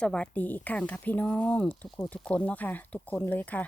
สวัสดีอีกครั้งค่ะพี่น้อง ทุกคนทุกคนเนาะค่ะ ทุกคนเลยค่ะ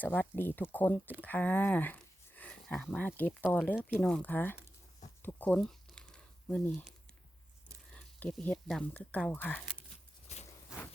สวัสดีทุกคนค่ะอะมาเก็บต่อเลยพี่น้องค่ะ ทุกคนมื่อนี้เก็บเห็ดดำคือเก่าค่ะ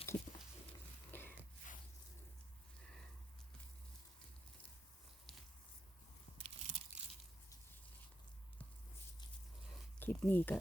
คลิปคลิปนี้ก็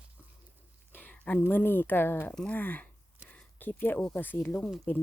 อันเมื่อนี้ก็มา คลิปยายโอกับสีลุ่งเป็น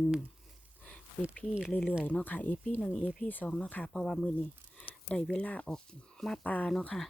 เอพีเรื่อยๆเนาะค่ะเอพีหนึ่งเอพีสองเนาะค่ะเพราะว่ามือนี้ได้เวลาออกมาปลาเนาะค่ะ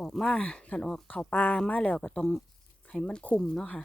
ออกมาขันออกเขาปลามาแล้วก็ต้องให้มันคุมเนาะค่ะ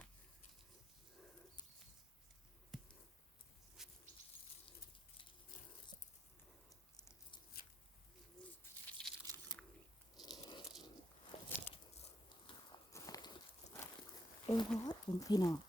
โอ้โหพี่น้อง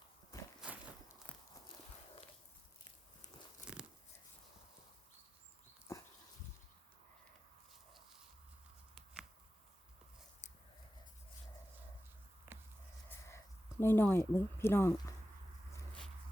น้อยๆมึงพี่น้อง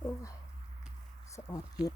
โอ้ยสะออดเห็ด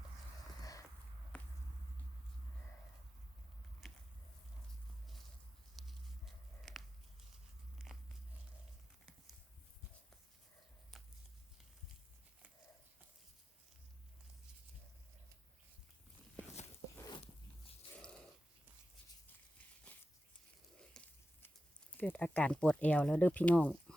เกิดอาการปวดแอวแล้วเด้อพี่น้อง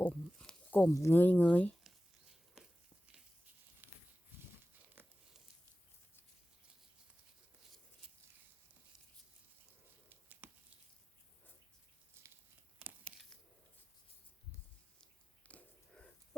กลมกลมเงยเงย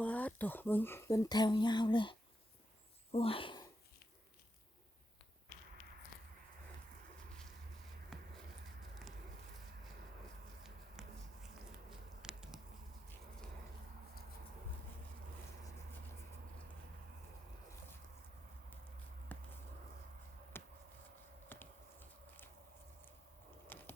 ว้าตัวเบึงเป็นแถวยาวเลย โอ้ย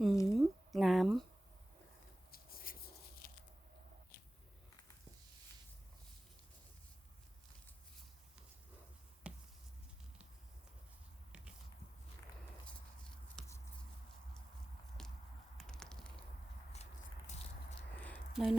อืมงาม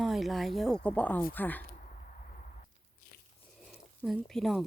น้อยๆลายเยอะอุก็บ่เอาค่ะเมืองพี่น้อง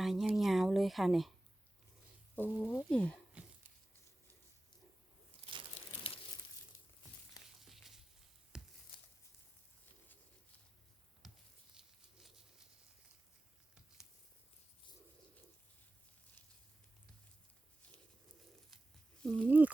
ขายาวๆเลยค่ะเนี่ยโอ้ย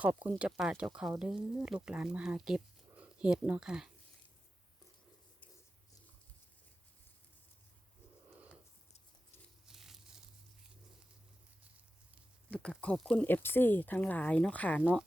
ขอบคุณเจ้าป่าเจ้าเขาเด้อลูกหลานมาหาเก็บเห็ดเนาะค่ะ แล้วก็ขอบคุณเอฟซีทั้งหลายเนาะค่ะเนาะ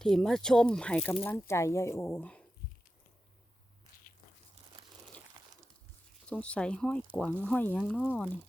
ที่มาชมให้กำลังใจยายโอ สงสัยห้อยกวางห้อยหยังน้อนี่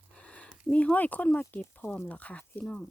มีห้อยคนมาเก็บพร้อมแล้วค่ะพี่น้อง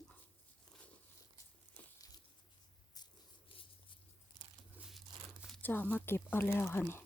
เจ้ามาเก็บเอาแล้วค่ะนี่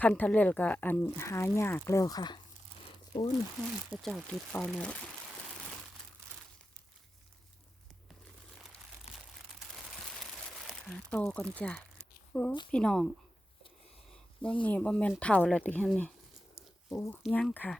คันทะเลก็อันหายากแล้วค่ะ โอ้ยห้อยพระเจ้าก็บเอาแล้วหาโตก่อนจ้ะโอ้พี่น้องเรื่องนี้บ่แมนเท่าแล้วติฮันนี่โอ้ย่างค่ะ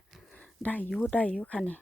ได้ยู่ได้ยู่ค่ะเนี่ย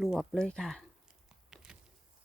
รวบเลยค่ะ ถ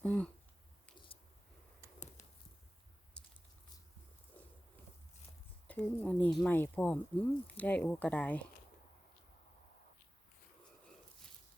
ึงอันนี้ใหม่พร้อมได้โอกระได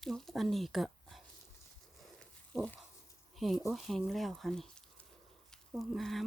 โอ้อันนี้ก็ โอ้แหงโอ้แหงแล้วค่ะนี่ โอ้งาม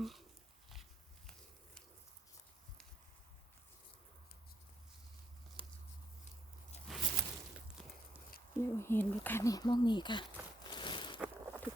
เดี๋ยวเห็นดูค่ะนี่มองนี้ค่ะ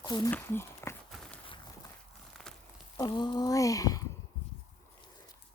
คนนี่โอ้ย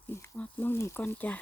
นี่ออกมองนี่ก่อนจ้ะ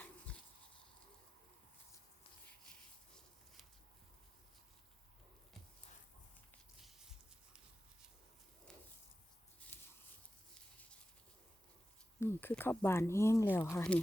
นี่คือข้าวบานแห้งแล้วค่ะนี่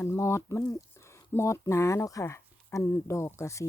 อันมอดมันมอดหนาเนาะค่ะ อันดอกกะสิ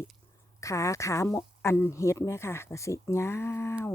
ขาขาอันเฮ็ดไหมค่ะกะสิยาว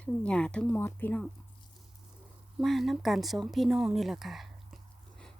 ทั้งหญ้าทั้งมอดพี่น้อง มาน้ำกันสองพี่น้องนี่แหละค่ะ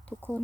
ทุกคน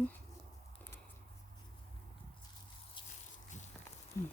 อืม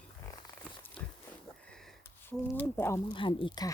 โอ้ยไปเอามังหันอีกค่ะ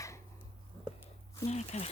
น่าค่ะ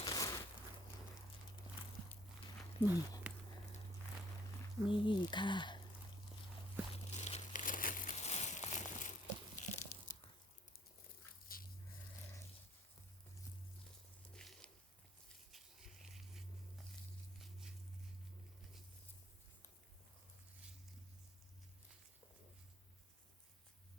นี่ นี่ค่ะ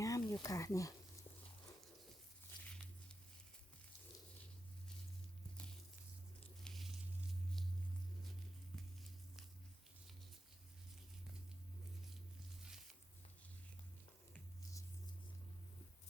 งามอยู่ค่ะเนี่ย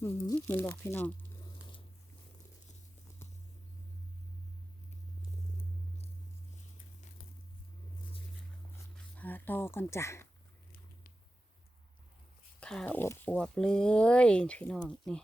อืมเห็นบอกพี่น้องหาต่อกันจ้ะ ขาอวบอวบๆเลยพี่น้องนี่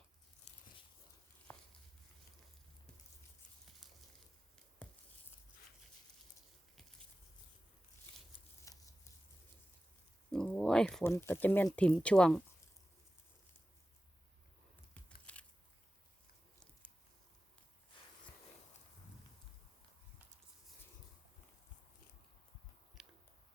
โอ้ยฝนก็จะแม่นถิ่มช่วง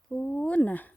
พูนนะ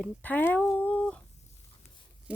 เป็นแถว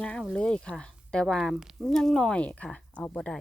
ยาวเลยค่ะ แต่ว่ามันยังน้อยค่ะ เอาบ่ได้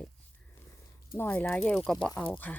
น้อยหลายเยอะก็บ่เอาค่ะ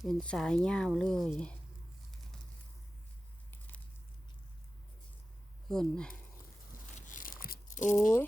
เป็นสายยาวเลยเพิ่นน่ะโอ้ย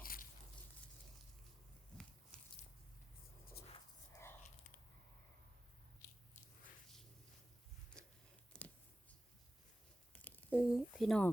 พี่น้อง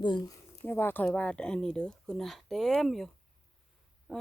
เบิ่งอย่าว่าคอยว่าอันนี้เด้อคุณนะเต็มอยู่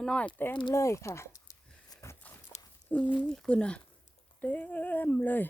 น้อยๆเต็มเลยค่ะอือคุณนะเต็มเลย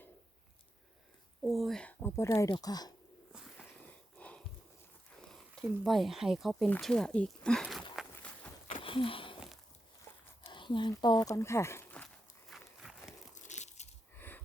โอ้ยเอาไปได้ดอกค่ะทิมไว้ให้เขาเป็นเชื่ออีกยางตอกันค่ะ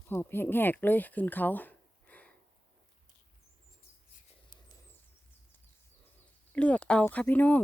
หอบแหกๆเลยขึ้นเขา ลือกเอาค่ะพี่น้อง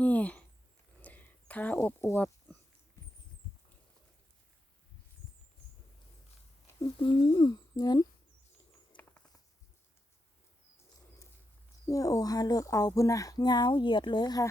นี่ขาอบอวบอื้อหือเงินเนี่ยโอหาเลือกเอาพุ่นนะยาวเหยียดเลยค่ะ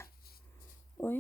โอ้ย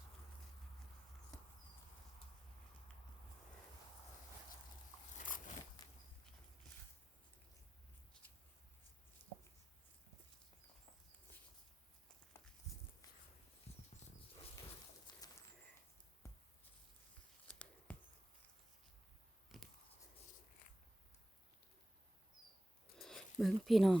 บิ้งพี่น้อง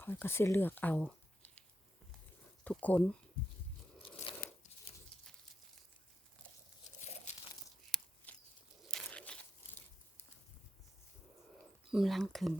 คอยก็สิเลือกเอา ทุกคนมันลังขึ้น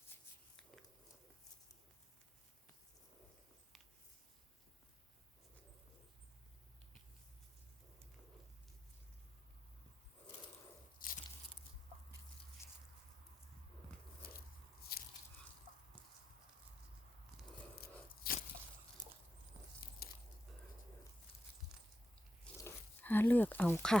หาเลือกเอาค่ะ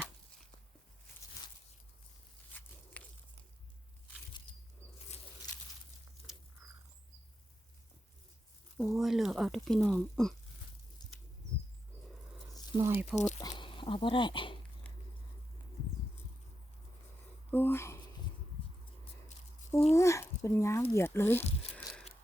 โอ้ยเลือกเอาเด้วยพี่น้องอื้อหน่อยโพดเอาบ่ได้ โอ้ยโอ้ยเป็นยาวเหยียดเลย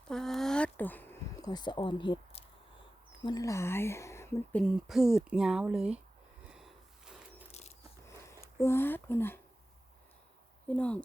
ปาดตัวก็สะออนเห็ด มันหลาย มันเป็นพืชยาวเลย ว้าๆคุณนนะพี่น้อง